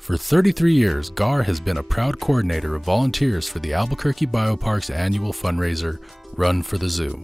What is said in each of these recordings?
For 33 years, GAAR has been a proud coordinator of volunteers for the Albuquerque Biopark's annual fundraiser, Run for the Zoo.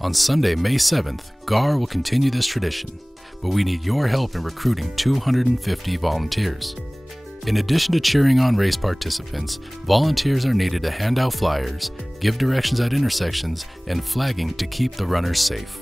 On Sunday, May 7th, GAAR will continue this tradition, but we need your help in recruiting 250 volunteers. In addition to cheering on race participants, volunteers are needed to hand out flyers, give directions at intersections, and flagging to keep the runners safe.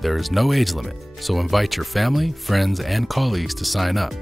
There is no age limit, so invite your family, friends, and colleagues to sign up.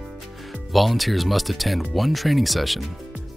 Volunteers must attend one training session,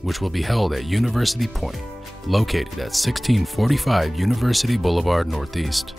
which will be held at University Point, located at 1645 University Boulevard Northeast.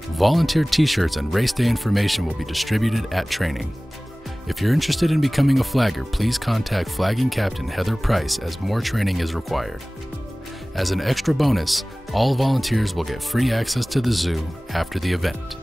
Volunteer t shirts and race day information will be distributed at training. If you're interested in becoming a flagger, please contact flagging captain Heather Price as more training is required. As an extra bonus, all volunteers will get free access to the zoo after the event.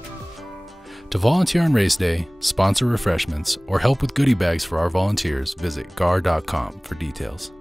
To volunteer on race day, sponsor refreshments, or help with goodie bags for our volunteers, visit gaar.com for details.